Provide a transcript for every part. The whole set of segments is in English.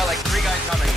got like three guys coming.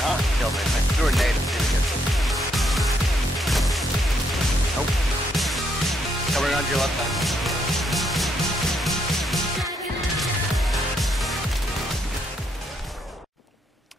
Ah, killed me. I threw a nade and see if it gets him. Nope. Covering on your left side.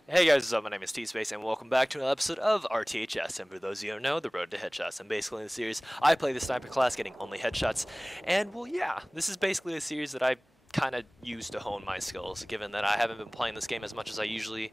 Hey guys, what's up? My name is T-Space and welcome back to another episode of RTHS. And for those of you who don't know, the road to headshots. And basically in the series, I play the sniper class getting only headshots. And well, yeah, this is basically a series that I kind of use to hone my skills, given that I haven't been playing this game as much as I usually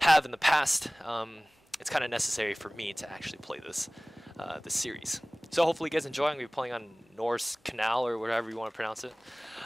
have in the past. Um, it's kind of necessary for me to actually play this, uh, this series. So hopefully you guys enjoy. I'm going to be playing on Norse Canal or whatever you want to pronounce it.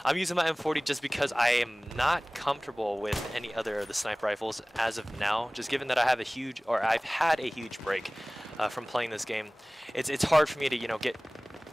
I'm using my M40 just because I am not comfortable with any other of the sniper rifles as of now. Just given that I have a huge, or I've had a huge break uh, from playing this game, it's it's hard for me to you know get,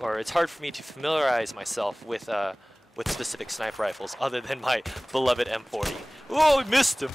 or it's hard for me to familiarize myself with uh, with specific sniper rifles other than my beloved M40. Oh, I missed him.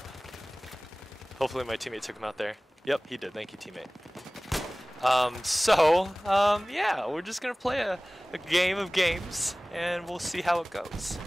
Hopefully my teammate took him out there. Yep, he did. Thank you, teammate. Um, so, um, yeah, we're just gonna play a, a game of games, and we'll see how it goes.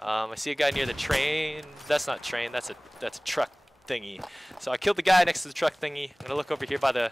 Um, I see a guy near the train. That's not train. That's a that's a truck thingy. So I killed the guy next to the truck thingy. I'm gonna look over here by the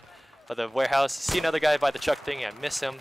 by the warehouse. See another guy by the truck thingy. I miss him.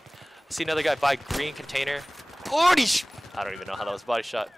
See another guy by green container. Oh, I don't even know how that was body shot.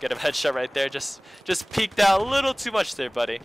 Get a headshot right there. Just just peeked out a little too much there, buddy.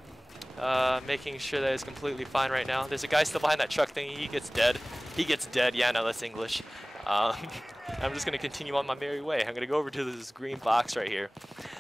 Uh, making sure that it's completely fine right now. There's a guy still behind that truck thing. He gets dead. He gets dead. Yeah, no, that's English. Um, I'm just going to continue on my merry way. I'm going to go over to this green box right here,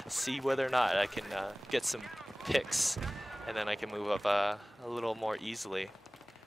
see whether or not I can uh, get some picks, and then I can move up uh, a little more easily.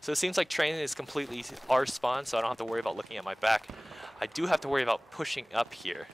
So it seems like training is completely R spawn, so I don't have to worry about looking at my back. I do have to worry about pushing up here.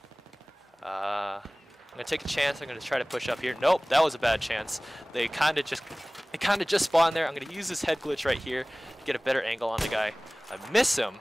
Uh, I'm gonna take a chance. I'm gonna try to push up here. Nope, that was a bad chance. They kind of just, they kind of just spawned there. I'm gonna use this head glitch right here to get a better angle on the guy. I miss him.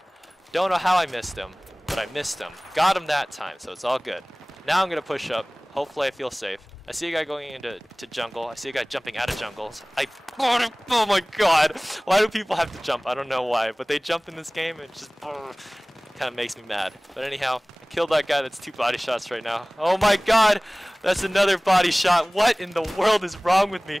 Don't know how I missed him, but I missed him. Got him that time, so it's all good. Now I'm gonna push up. Hopefully I feel safe. I see a guy going into to jungle. I see a guy jumping out of jungles. I oh my god! Why do people have to jump? I don't know why, but they jump in this game and just kind of makes me mad. But anyhow, I killed that guy. That's two body shots right now. Oh my god! That's another body shot. What in the world is wrong with me?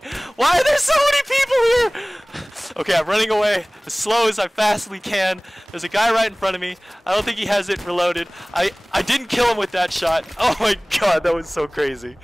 Why are there so many people here? okay, I'm running away as slow as I fastly can. There's a guy right in front of me. I don't think he has it reloaded. I, I didn't kill him with that shot. Oh my god, that was so crazy.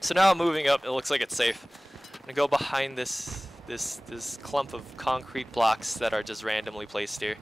So now I'm moving up. It looks like it's safe. I'm gonna go behind this this this clump of concrete blocks that are just randomly placed here.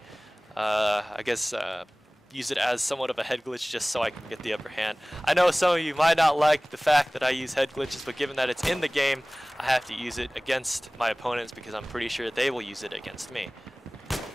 Uh, I guess uh, use it as somewhat of a head glitch just so I can get the upper hand. I know some of you might not like the fact that I use head glitches, but given that it's in the game, I have to use it against my opponents because I'm pretty sure they will use it against me.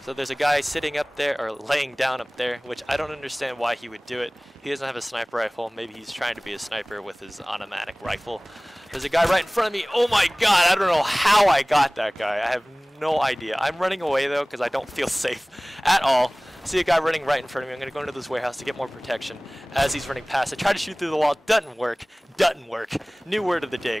So there's a guy sitting up there, or laying down up there, which I don't understand why he would do it. He doesn't have a sniper rifle. Maybe he's trying to be a sniper with his automatic rifle. There's a guy right in front of me. Oh my god, I don't know how I got that guy. I have no idea. I'm running away though because I don't feel safe at all. See a guy running right in front of me. I'm going to go into this warehouse to get more protection as he's running past. I try to shoot through the wall. Doesn't work. Doesn't work. New word of the day,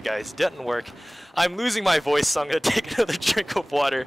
guys. Doesn't work. I'm losing my voice, so I'm going to take another drink of water.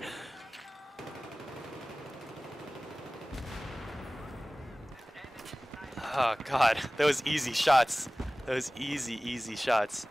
Oh, God. Those easy shots. Those easy, easy shots.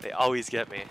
They always get me.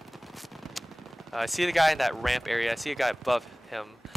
Uh, I see the guy in that ramp area. I see a guy above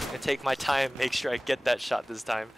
gonna take my time, make sure I get that shot this time.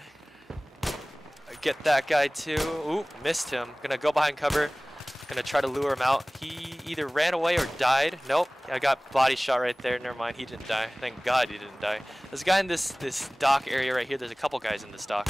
I get that guy too. Ooh, missed him. Gonna go behind cover. Gonna try to lure him out. He either ran away or died. Nope. I got body shot right there. Never mind. He didn't die. Thank God he didn't die. There's a guy in this this dock area right here. There's a couple guys in this dock.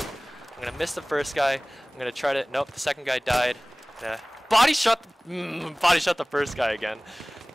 I'm gonna miss the first guy. I'm gonna try to. Nope. The second guy died. Nah. Body shot. Mm, body shot the first guy again.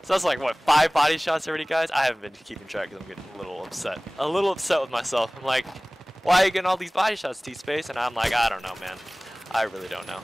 So that's like, what, five body shots already, guys? I haven't been keeping track because I'm getting a little upset. A little upset with myself. I'm like, why are you getting all these body shots, T-Space? And I'm like, I don't know, man. I really don't know.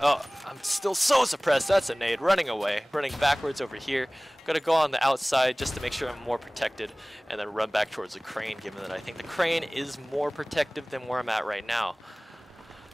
Oh, I'm still so suppressed. That's a nade. Running away. Running backwards over here. I'm Gonna go on the outside just to make sure I'm more protected. And then run back towards the crane, given that I think the crane is more protective than where I'm at right now.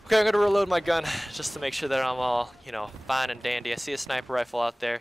Okay, I'm gonna reload my gun just to make sure that I'm all, you know, fine and dandy. I see a sniper rifle out there.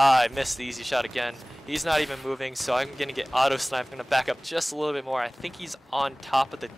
Ah, I missed the easy shot again. He's not even moving, so I'm gonna get auto snipe. I'm gonna back up just a little bit more. I think he's on top of the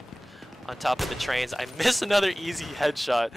on top of the trains. I miss another easy headshot.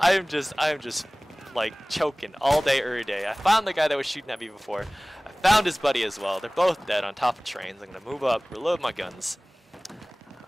I am just, I am just like choking all day, every day. I found the guy that was shooting at me before. I found his buddy as well. They're both dead on top of trains. I'm gonna move up, reload my guns.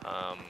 Um,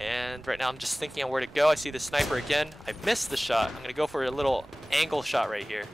and right now I'm just thinking on where to go. I see the sniper again. I missed the shot. I'm gonna go for a little angle shot right here.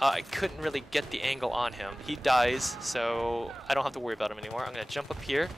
Uh, I couldn't really get the angle on him. He dies, so I don't have to worry about him anymore. I'm gonna jump up here.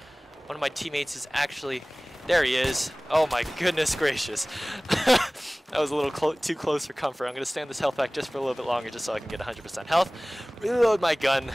One of my teammates is actually, there he is. Oh my goodness gracious. that was a little clo too close for comfort. I'm gonna stand this health pack just for a little bit longer just so I can get 100% health. Reload my gun,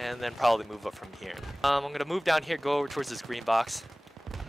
and then probably move up from here. Um, I'm gonna move down here, go over towards this green box.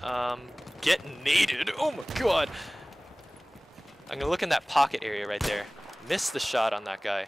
Um, get naded, oh my god. I'm gonna look in that pocket area right there. Missed the shot on that guy.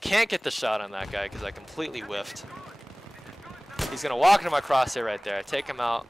Can't get the shot on that guy because I completely whiffed. He's going to walk into my crosshair right there. I take him out.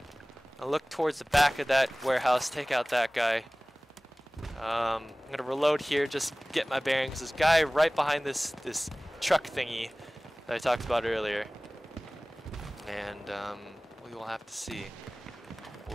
I look towards the back of that warehouse, take out that guy. Um, I'm going to reload here, just get my bearings. This guy right behind this, this truck thingy that I talked about earlier. And um, we will have to see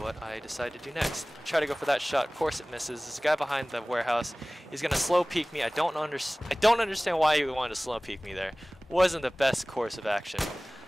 what I decide to do next. Try to go for that shot. Of course it misses. This guy behind the warehouse. He's gonna slow peek me. I don't under I don't understand why he wanted to slow peek me there. Wasn't the best course of action.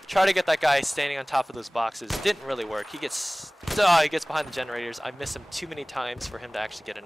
Try to get that guy standing on top of those boxes. Didn't really work. He gets uh, he gets behind the generators. I miss him too many times for him to actually get an,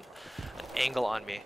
an angle on me.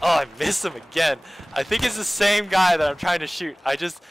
Oh, I missed him again. I think it's the same guy that I'm trying to shoot. I just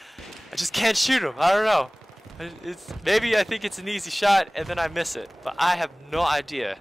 I just can't shoot him. I don't know. It's maybe I think it's an easy shot and then I miss it, but I have no idea.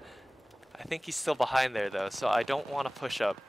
I think he's still behind there though, so I don't want to push up.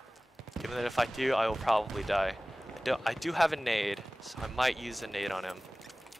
Given that if I do, I will probably die. I do, I do have a nade, so I might use a nade on him,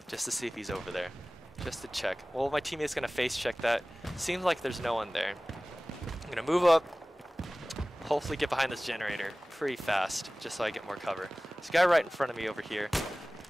just to see if he's over there, just to check. Well, my teammate's gonna face check that. Seems like there's no one there. I'm gonna move up, hopefully get behind this generator pretty fast, just so I get more cover. This guy right in front of me over here.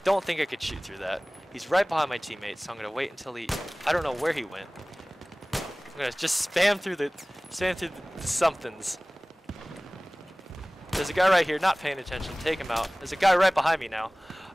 Don't think I could shoot through that. He's right behind my teammate, so I'm gonna wait until he. I don't know where he went. I'm gonna just spam through the, spam through the somethings. There's a guy right here, not paying attention. Take him out. There's a guy right behind me now.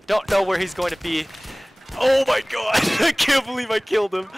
Don't know where he's going to be. Oh my god! I can't believe I killed him.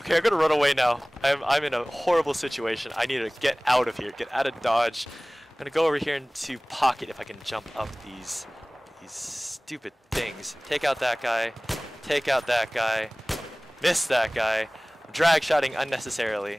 Okay, I'm gonna run away now. I'm I'm in a horrible situation. I need to get out of here. Get out of dodge. I'm gonna go over here into pocket if I can jump up these these stupid things. Take out that guy take out that guy, miss that guy, drag shotting unnecessarily.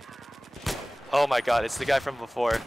Oh my god, it's the guy from before.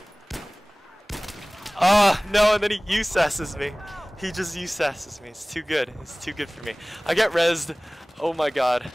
Ah, uh, no, and then he USASs me. He just USASs me. It's too good. It's too good for me. I get rezzed. Oh my god.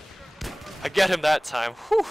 I get him that time. Whew.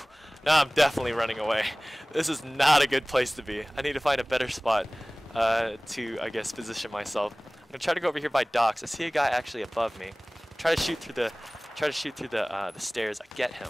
Now I'm definitely running away. This is not a good place to be. I need to find a better spot uh, to, I guess, position myself. I'm going to try to go over here by docks. I see a guy actually above me. Try to shoot through the Try to shoot through the, uh, the stairs. I get him.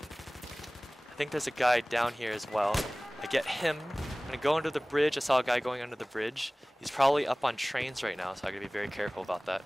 I think there's a guy down here as well. I get him. I'm going to go under the bridge. I saw a guy going under the bridge. He's probably up on trains right now, so I got to be very careful about that.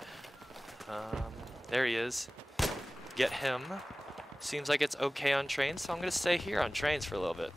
Um, there he is. Get him. Seems like it's okay on trains, so I'm going to stay here on trains for a little bit.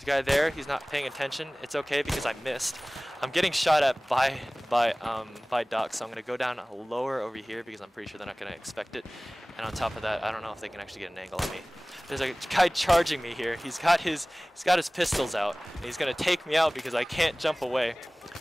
A guy there. He's not paying attention. It's okay because I missed. I'm getting shot at by by um, by Doc, so I'm going to go down lower over here because I'm pretty sure they're not going to expect it. And on top of that, I don't know if they can actually get an angle on me. There's a guy charging me here. He's got his he's got his pistols out. And he's going to take me out because I can't jump away.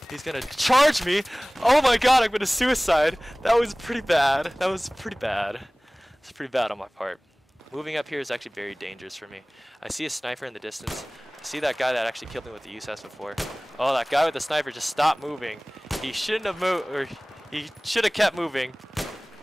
He's going to charge me. Oh my god, I'm going to suicide. That was pretty bad. That was pretty bad. It's pretty bad on my part. Moving up here is actually very dangerous for me. I see a sniper in the distance. I see that guy that actually killed me with the USAS before. Oh, that guy with the sniper just stopped moving. He shouldn't have moved, or he should have kept moving.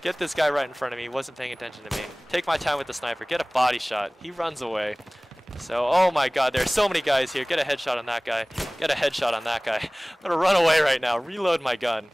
Get this guy right in front of me. He wasn't paying attention to me. Take my time with the sniper. Get a body shot. He runs away. So, oh my god, there's so many guys here. Get a headshot on that guy. Get a headshot on that guy. I'm gonna run away right now. Reload my gun.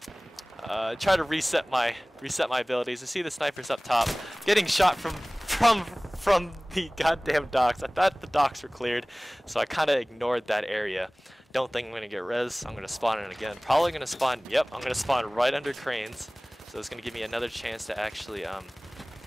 Uh, try to reset my reset my abilities. I see the snipers up top. Getting shot from from from the goddamn docks. I thought the docks were cleared, so I kind of ignored that area. Don't think I'm gonna get res. I'm gonna spawn in again. Probably gonna spawn. Yep, I'm gonna spawn right under cranes. So it's going to give me another chance to actually, um,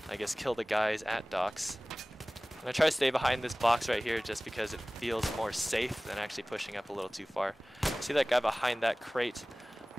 I guess, kill the guys at docks. I'm going to try to stay behind this box right here just because it feels more safe than actually pushing up a little too far. See that guy behind that crate?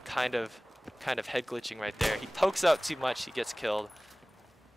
Kind of kind of head glitching right there. He pokes out too much, he gets killed.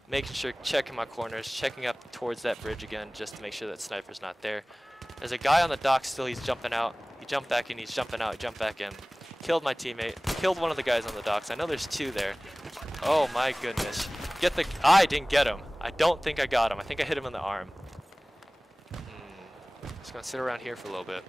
making sure, checking my corners, checking up towards that bridge again, just to make sure that sniper's not there. There's a guy on the dock still. He's jumping out. He jumped back in. He's jumping out. He jumped back in. Killed my teammate. Killed one of the guys on the docks. I know there's two there. Oh my goodness. Get the. I didn't get him. I don't think I got him. I think I hit him in the arm. Hmm. Just gonna sit around here for a little bit.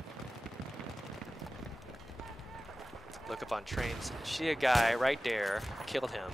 Look up on trains. See a guy right there. Killed him.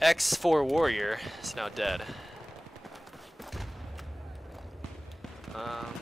X4 Warrior is now dead. Um,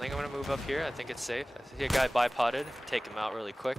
I think I'm gonna move up here. I think it's safe. I see a guy bipoded. Take him out really quick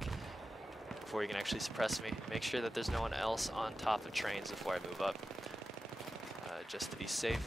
before he can actually suppress me. Make sure that there's no one else on top of trains before I move up, uh, just to be safe.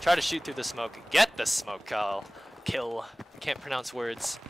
Try to shoot through the smoke. Get the smoke, Kyle. Kill. Can't pronounce words.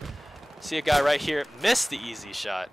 See a guy right here. Missed the easy shot.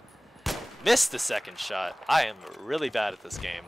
Missed the second shot. I am really bad at this game.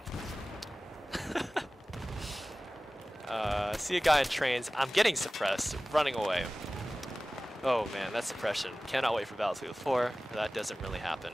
uh, see a guy in trains. I'm getting suppressed. Running away. Oh man, that suppression. Cannot wait for Battlefield 4. That doesn't really happen.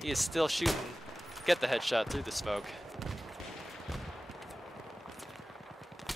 He is still shooting. Get the headshot through the smoke.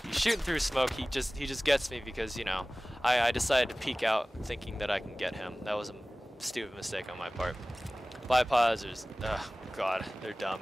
He's shooting through smoke. He just he just gets me because you know I I decided to peek out thinking that I can get him. That was a stupid mistake on my part. Bipods are, oh god, they're dumb.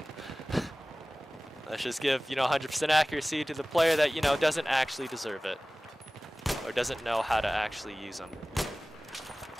Let's just give you know 100% accuracy to the player that you know doesn't actually deserve it or doesn't know how to actually use them.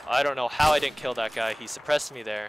I don't know how I didn't kill that guy. He suppressed me there.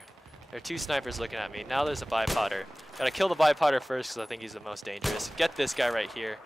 There are two snipers looking at me. Now there's a bipotter. Gotta kill the bipotter first because I think he's the most dangerous. Get this guy right here.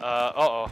Uh, uh-oh.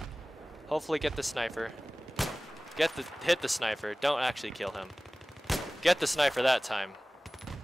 Hopefully get the sniper. Get the, hit the sniper. Don't actually kill him. Get the sniper that time.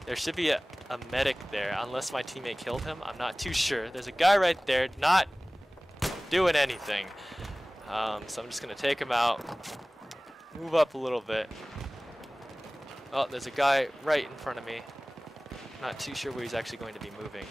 There should be a, a medic there, unless my teammate killed him. I'm not too sure. There's a guy right there, not doing anything. Um, so I'm just gonna take him out, move up a little bit. Oh, there's a guy right in front of me. Not too sure where he's actually going to be moving.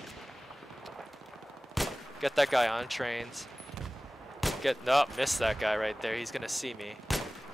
Get that guy on trains. Get, no, miss that guy right there. He's gonna see me.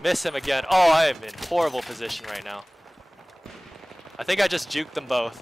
Miss him again. Oh, I am in horrible position right now. I think I just juked them both.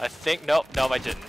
I think, nope, no, I didn't.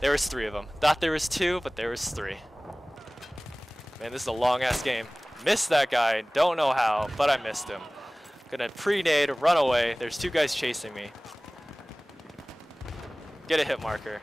There was three of them. Thought there was two, but there was three. Man, this is a long ass game. Missed that guy, don't know how, but I missed him. Gonna pre-nade, run away. There's two guys chasing me. Get a hit marker.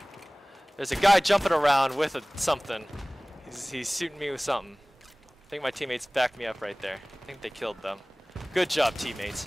There's a guy jumping around with a, something. He's, he's shooting me with something. I think my teammates backed me up right there. I think they killed them. Good job, teammates.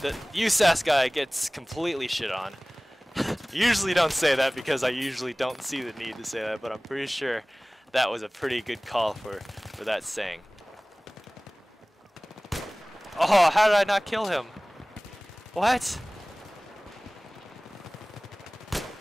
The USAS guy gets completely shit on. usually don't say that because I usually don't see the need to say that, but I'm pretty sure that was a pretty good call for, for that saying. Oh, how did I not kill him? What?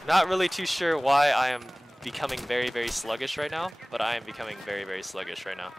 Not really too sure why I am becoming very, very sluggish right now, but I am becoming very, very sluggish right now.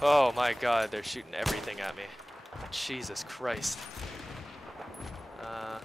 Oh my god, they're shooting everything at me. Jesus Christ. Uh.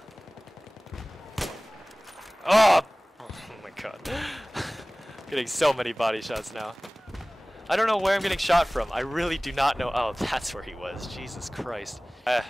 Oh! God. getting so many body shots now. I don't know where I'm getting shot from. I really do not know. Oh, that's where he was. Jesus Christ. Uh,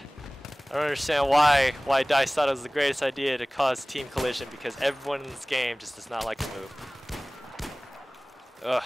I don't understand why why DICE thought it was the greatest idea to cause team collision because everyone in this game just does not like to move. Ugh.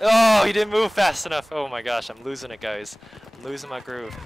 Oh, he didn't move fast enough. Oh my gosh, I'm losing it, guys. I'm losing my groove.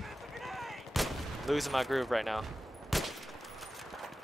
Losing my groove right now.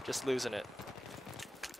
Just losing it.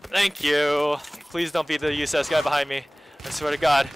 Thank you. Please don't be the USAS guy behind me. I swear to God.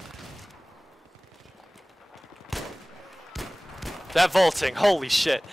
That vaulting, holy shit.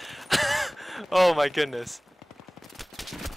oh my goodness.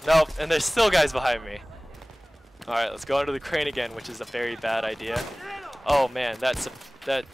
Nope, and there's still guys behind me. Alright, let's go under the crane again, which is a very bad idea. Oh man, that's that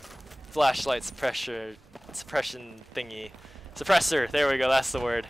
flashlight suppressor suppression thingy. Suppressor, there we go, that's the word.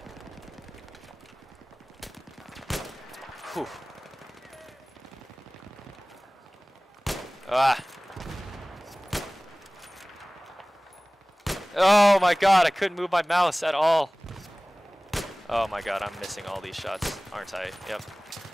Whew. Ah. Oh my god, I couldn't move my mouse at all. Oh my god, I'm missing all these shots, aren't I? Yep.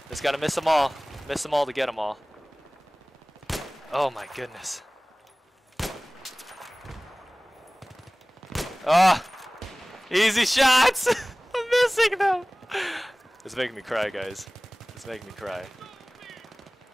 Just gotta miss them all. Miss them all to get them all. Oh my goodness. Ah! Easy shots! I'm missing them. It's making me cry, guys. It's making me cry.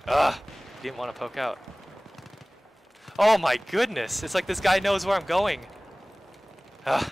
Ugh. Didn't want to poke out. Oh my goodness. It's like this guy knows where I'm going. Ugh.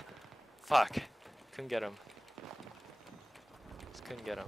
Fuck. Couldn't get him. Just couldn't get him.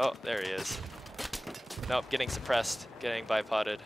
Oh, there he is. Nope, getting suppressed. Getting bipoded.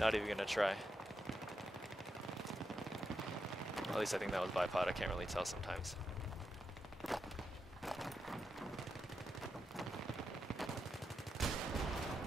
Not even gonna try. At least I think that was bipod. I can't really tell sometimes.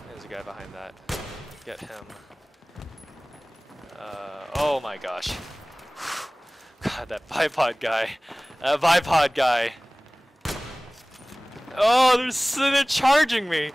There's a guy behind that. Get him. Uh, oh my gosh. God, that bipod guy. That bipod guy. Oh, they're, they're charging me.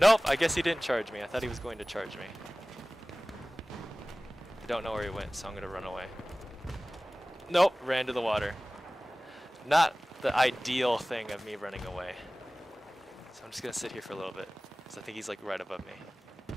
Nope, I guess he didn't charge me. I thought he was going to charge me. I don't know where he went, so I'm going to run away. Nope, ran to the water. Not the ideal thing of me running away. So I'm just going to sit here for a little bit, because I think he's like right above me.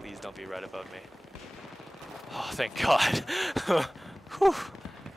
Please don't be right above me. Oh, thank God. Whew.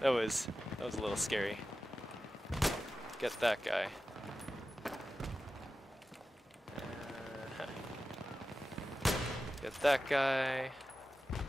That was, that was a little scary. Get that guy. Uh, get that guy.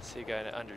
See a guy under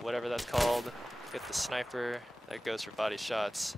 whatever that's called. Get the sniper. That goes for body shots.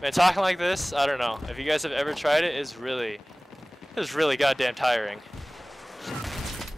Man, talking like this, I don't know. If you guys have ever tried it, it's really, it's really goddamn tiring.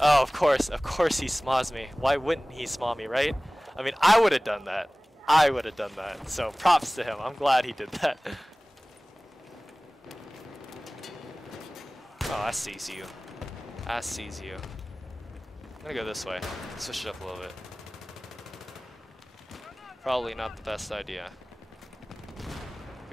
Oh, of course, of course he smaws me. Why wouldn't he smaw me, right? I mean, I would have done that. I would have done that. So props to him. I'm glad he did that. Oh, I sees you. I sees you. I'm gonna go this way. Switch it up a little bit. Probably not the best idea.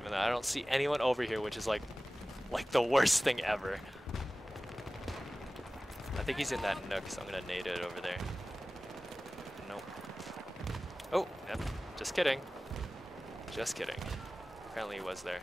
That I don't see anyone over here, which is like, like the worst thing ever. I think he's in that nook, so I'm gonna nade it over there. Nope. Oh, yep. Just kidding. Just kidding. Apparently he was there.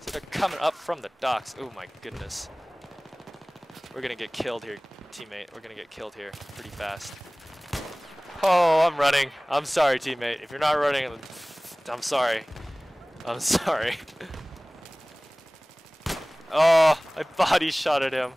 So they're coming up from the docks. Oh my goodness. We're gonna get killed here, teammate. We're gonna get killed here pretty fast. Oh, I'm running. I'm sorry, teammate. If you're not running, I'm sorry. I'm sorry. oh, I body shot at him.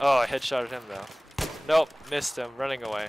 Oh, I headshot at him though. Nope, missed him, running away.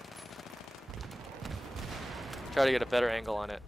Try to get a better angle on it.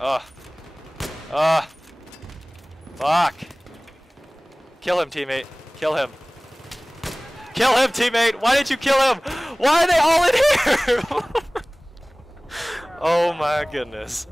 Oh. Ah. Fuck. Kill him, teammate. Kill him. Kill him, teammate! Why did you kill him? Why are they all in here? oh my goodness.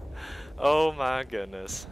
Oh my goodness.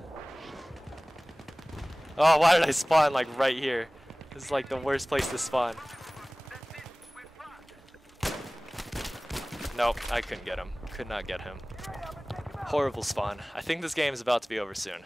Oh, why did I spawn like right here? This is like the worst place to spawn. Nope, I couldn't get him. Could not get him. Horrible spawn. I think this game is about to be over soon.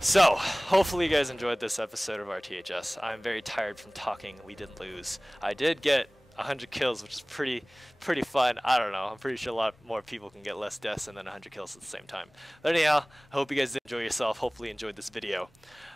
So, hopefully you guys enjoyed this episode of RTHS. I'm very tired from talking. We didn't lose. I did get 100 kills, which is pretty pretty fun. I don't know. I'm pretty sure a lot more people can get less deaths and then 100 kills at the same time. But anyhow, I hope you guys enjoy yourself. Hopefully enjoyed this video.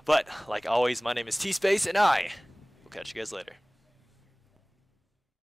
But, like always, my name is T-Space, and I will catch you guys later.